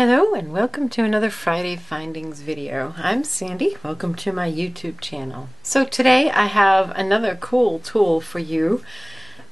Hello and welcome to another Friday Findings video. I'm Sandy. Welcome to my YouTube channel. So today I have another cool tool for you.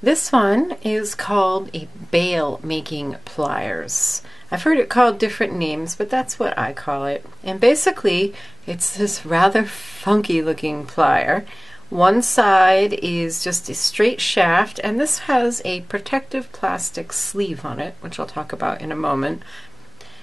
This one is called a bail making pliers. I've heard it called different names, but that's what I call it. And basically, it's this rather funky looking plier. One side is just a straight shaft, and this has a protective plastic sleeve on it, which I'll talk about in a moment.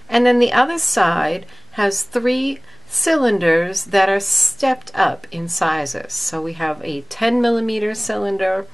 And then the other side has three cylinders that are stepped up in sizes. So we have a 10 millimeter cylinder,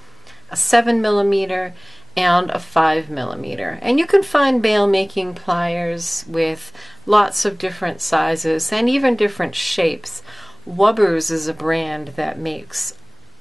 a 7 millimeter, and a 5 millimeter. And you can find bail making pliers with lots of different sizes and even different shapes. Wubbers is a brand that makes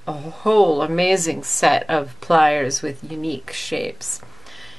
a whole amazing set of pliers with unique shapes.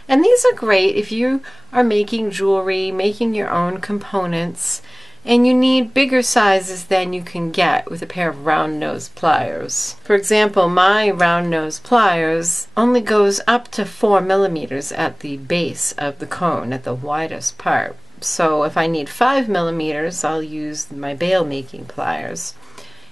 And these are great if you are making jewelry, making your own components, and you need bigger sizes than you can get with a pair of round nose pliers. For example, my round nose pliers only goes up to 4 millimeters at the base of the cone, at the widest part. So if I need 5 millimeters, I'll use my bail making pliers.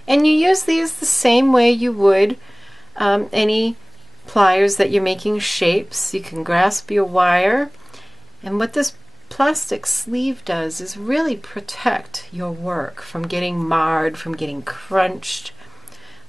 And you use these the same way you would um, any pliers that you're making shapes. You can grasp your wire. And what this plastic sleeve does is really protect your work from getting marred, from getting crunched.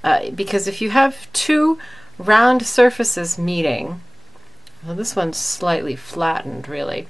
Uh, because if you have two round surfaces meeting, well, this one's slightly flattened really,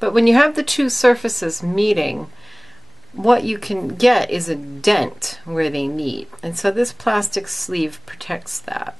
but when you have the two surfaces meeting, what you can get is a dent where they meet. And so this plastic sleeve protects that.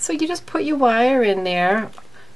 So you just put your wire in there,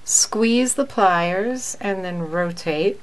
squeeze the pliers, and then rotate.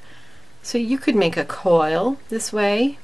So you could make a coil this way.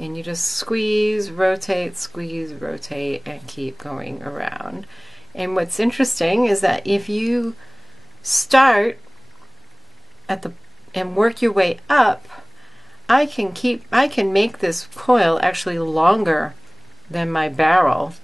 And you just squeeze, rotate, squeeze, rotate, and keep going around. And what's interesting is that if you start at the and work your way up, I can keep I can make this coil actually longer than my barrel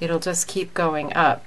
it'll just keep going up.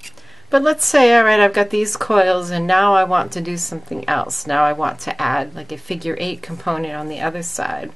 But let's say, all right, I've got these coils and now I want to do something else. Now I want to add like a figure eight component on the other side,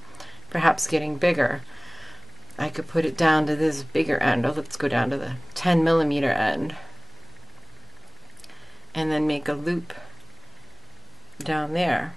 perhaps getting bigger. I could put it down to this bigger end. Oh, let's go down to the 10 millimeter end. And then make a loop down there.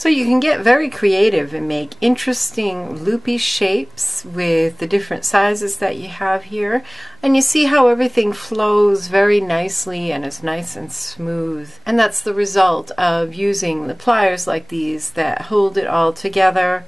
So you can get very creative and make interesting loopy shapes with the different sizes that you have here. And you see how everything flows very nicely and is nice and smooth. And that's the result of using the pliers like these that hold it all together.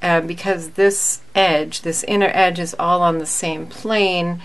And because this edge, this inner edge is all on the same plane,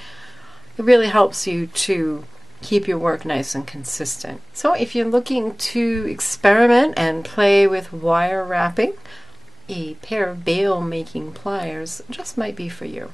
it really helps you to keep your work nice and consistent. So if you're looking to experiment and play with wire wrapping, a pair of bail making pliers just might be for you.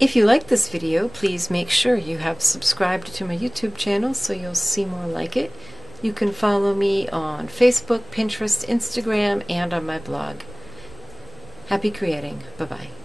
If you like this video, please make sure you have subscribed to my YouTube channel so you'll see more like it. You can follow me on Facebook, Pinterest, Instagram, and on my blog. Happy creating. Bye-bye.